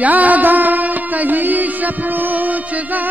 यादा कहीं सप्रोचदा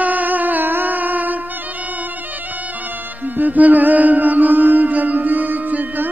जल्दी चदा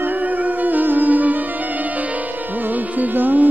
ओ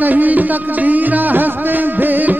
नहीं तकदीरा हँसते भेद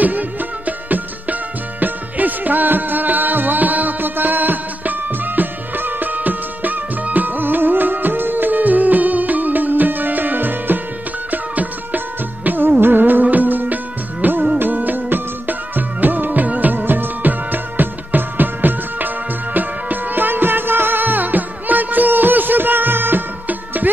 Thank you.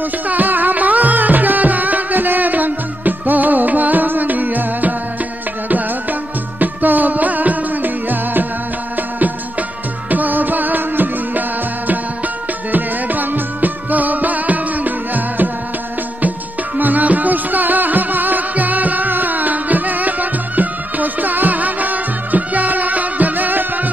我去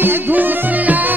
कई दूर से आए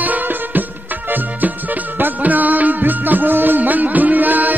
बदनाम भित्तकों मन दुनिया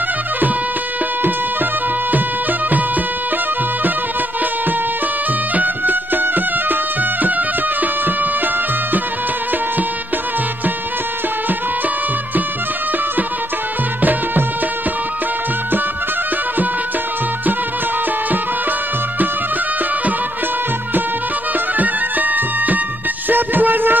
پھرا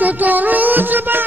سٿري صبح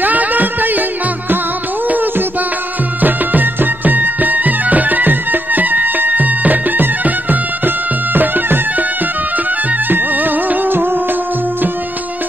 يادن تين مان خاموش صبح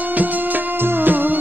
اوه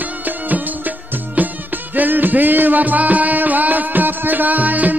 دل بے وفا واہ تپ گائے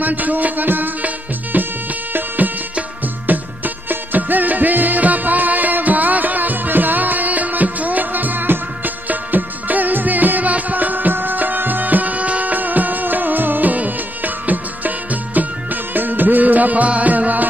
दिल भी वफाए वास्ता